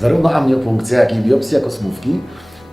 Zarówno amniopunkcja, jak i biopsja kosmówki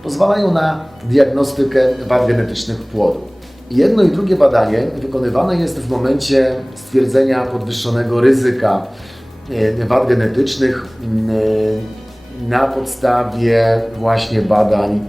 pozwalają na diagnostykę wad genetycznych płodu. Jedno i drugie badanie wykonywane jest w momencie stwierdzenia podwyższonego ryzyka e, wad genetycznych m, e, na podstawie właśnie badań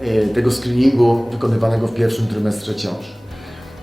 e, tego screeningu wykonywanego w pierwszym trymestrze ciąży.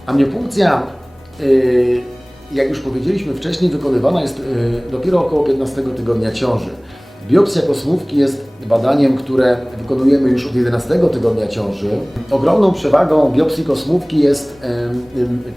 Amniopunkcja, jak już powiedzieliśmy wcześniej, wykonywana jest dopiero około 15 tygodnia ciąży. Biopsja kosmówki jest badaniem, które wykonujemy już od 11 tygodnia ciąży. Ogromną przewagą biopsji kosmówki jest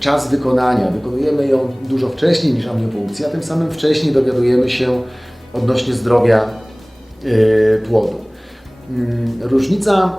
czas wykonania. Wykonujemy ją dużo wcześniej niż amniopunkcja, tym samym wcześniej dowiadujemy się odnośnie zdrowia y, płodu. Mm, Różnica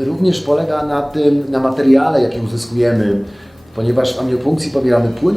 y, również polega na tym, na materiale, jaki uzyskujemy, ponieważ w amniopunkcji pobieramy płyn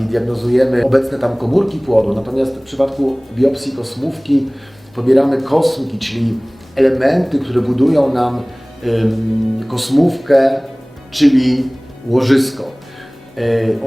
i diagnozujemy obecne tam komórki płodu, natomiast w przypadku biopsji kosmówki pobieramy kosmki, czyli elementy, które budują nam ym, kosmówkę, czyli łożysko.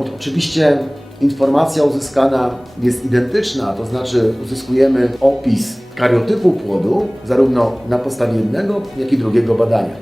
Od- Oczywiście informacja uzyskana jest identyczna, to znaczy uzyskujemy opis kariotypu płodu, zarówno na podstawie jednego, jak i drugiego badania.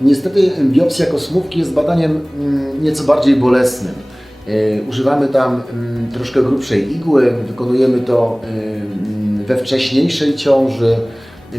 Niestety biopsja kosmówki jest badaniem mm, nieco bardziej bolesnym. E, Używamy tam mm, troszkę grubszej igły, wykonujemy to mm, we wcześniejszej ciąży.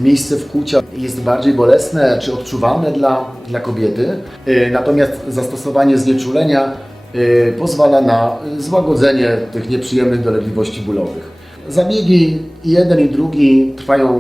Miejsce wkłucia jest bardziej bolesne czy odczuwalne dla, dla kobiety, E, natomiast zastosowanie znieczulenia e, pozwala na złagodzenie tych nieprzyjemnych dolegliwości bólowych. Zabiegi jeden i drugi trwają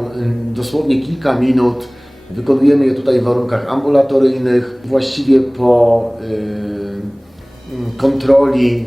dosłownie kilka minut. Wykonujemy je tutaj w warunkach ambulatoryjnych, właściwie po y, mm, kontroli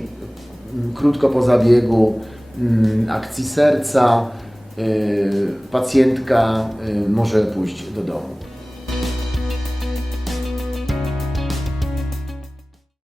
mm, krótko po zabiegu mm, akcji serca y, pacjentka y, może pójść do domu.